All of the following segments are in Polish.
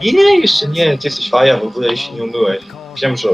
Nie, nie, jeszcze nie, ty jesteś faja, w ogóle się nie umyłeś. Wiem, że...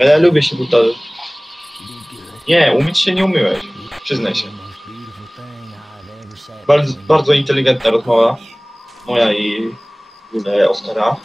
Ale ja lubię się tutaj... Nie, umyć się nie umyłeś. Przyznaj się. Bardzo, bardzo inteligentna rozmowa. Moja i w ogóle Oskara.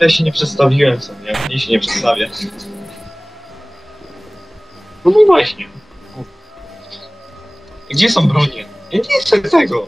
Ja się nie przedstawiłem sobie, nie się nie przedstawię. No no właśnie. Gdzie są bronie? Ja nie chcę tego.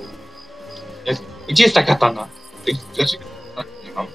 Gdzie jest ta katana? Dlaczego nie mam?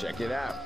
Check it out.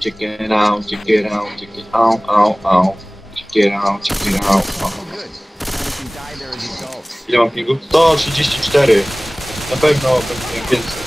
Check it out, check it out, check it out, out, out. Check it out, check it out, out. Ile mam pingów? 134. Na pewno będzie więcej.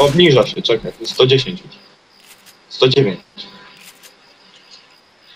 Obniża się, czekaj, to jest 110 już. 109.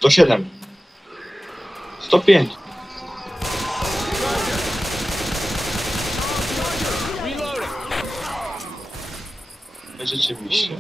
107. 105. Reloading. Rzeczywiście.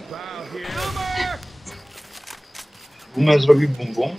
Boomer zrobił bum bum.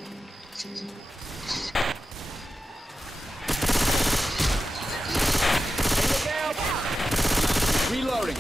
Reloading.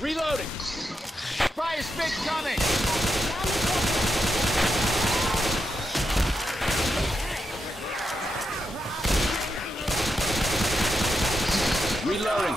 Reloading. Fire spit coming. Reloading.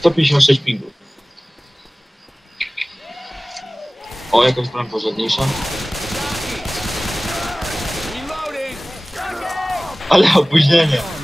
156 pingów. O, jakaś broń porządniejsza. Ale opóźnienie.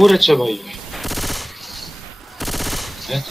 Górę trzeba iść. Nie?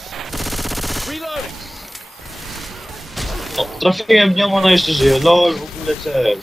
Reloading. O, trafiłem w nią, ona jeszcze żyje. Lol, w ogóle cel.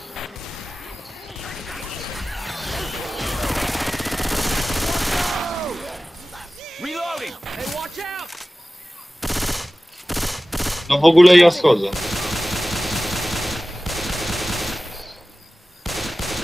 No w ogóle ja schodzę.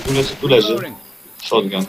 W ogóle co tu leży? Shotgun.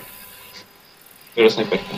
Biorę snajperkę.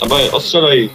Dawaj, ostrzelaj ich.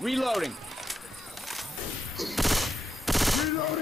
Reloading.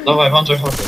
Dawaj, włączaj chotę.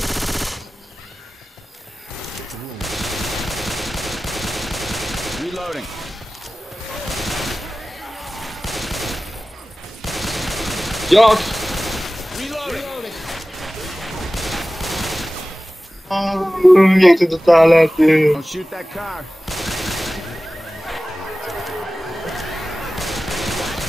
Reloading. Jak? Reloading. Nie chcę do toalety.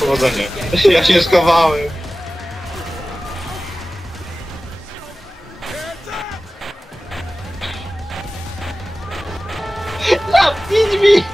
Don't. Ja się schowałem. Zamknij mi!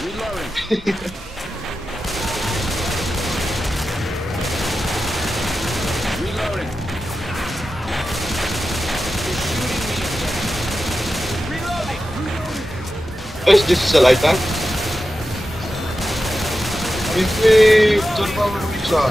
Reloading. Reloading. You're shooting me again. Reloading. Weź nie strzelaj, tak? Więc my dorwamy Witcha.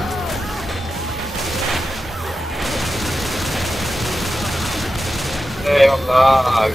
Ej, mam lag.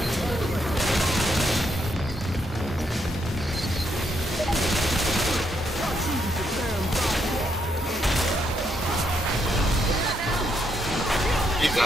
Widzę.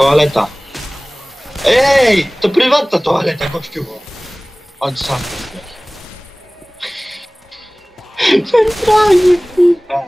Toaleta. Ej, to prywatna toaleta, gościuwo. On sam. Centralnie, kurwa.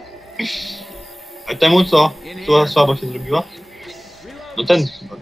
A temu co? Co słabo się zrobiła? No ten chyba.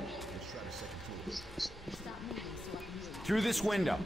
Through this window.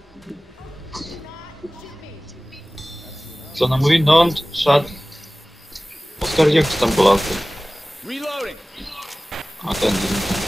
Co ona mówi? Don't shut. Oskar, jak tam Polacy? A ten, ten.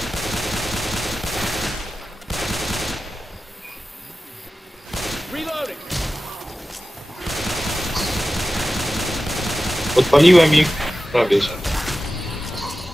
Odpaliłem ich prawie że.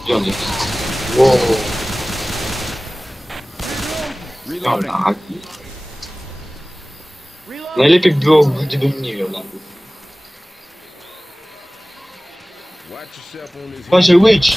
Gdzie on jest? Wow. Tak. Reloading. Najlepiej było, gdybym nie miał lagów. Patrzę, Witch!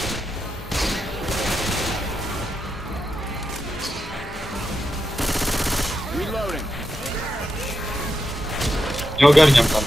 Nie ogarniam tam.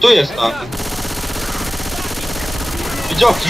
Tu jest tam. Widzioki!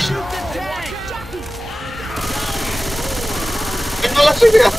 Ej, No dlaczego ja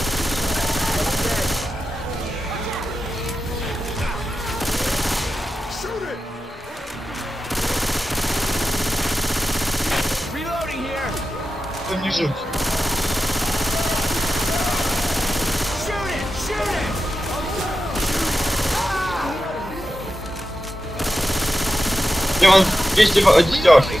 Ja mam 228.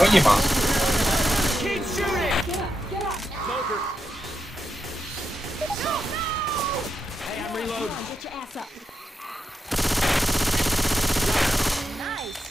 O nie ma.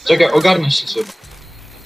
Czekaj, ogarnę się trzeba.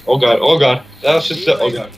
Ogar, ogar. Teraz wszyscy ogar.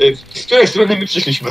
Y, Z której strony my przyszliśmy?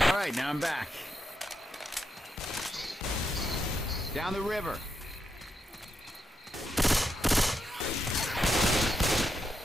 All right, now I'm back. Down the river.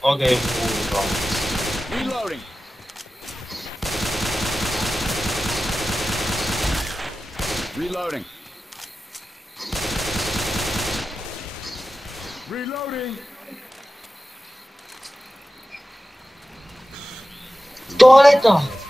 Okay. Reloading. Reloading. Reloading. Toaleta!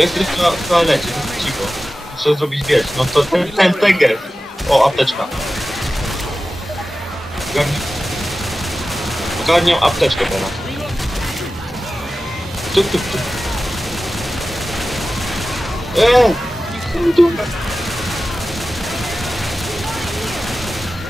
Jesteś na w toalecie, cicho. Muszę zrobić wiesz, no to ten, ten teger. O, apteczka. Ogarniam. Apteczkę teraz. Tuk, tuk, tuk. Eee!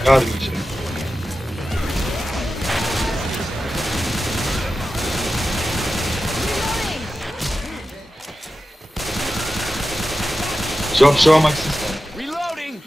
Garnij się. Trzeba przełamać system. Reloading.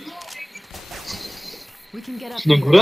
We can get up Na here. górę?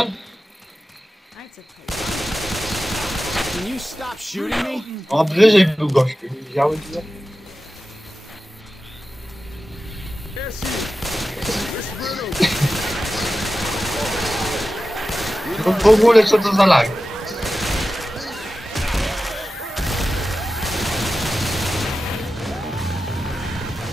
That's okay. Can you stop shooting me? O, wyżej był gościu. Widziałeś go? Yes. No w ogóle co to za lag?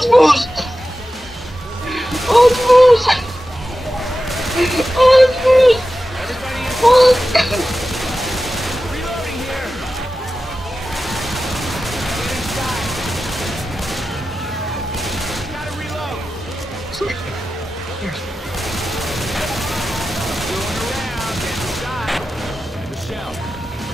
God's most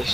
That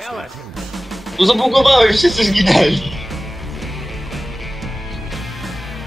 Ellis. No zabugowałem, wszyscy zginęli.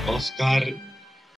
Oskar,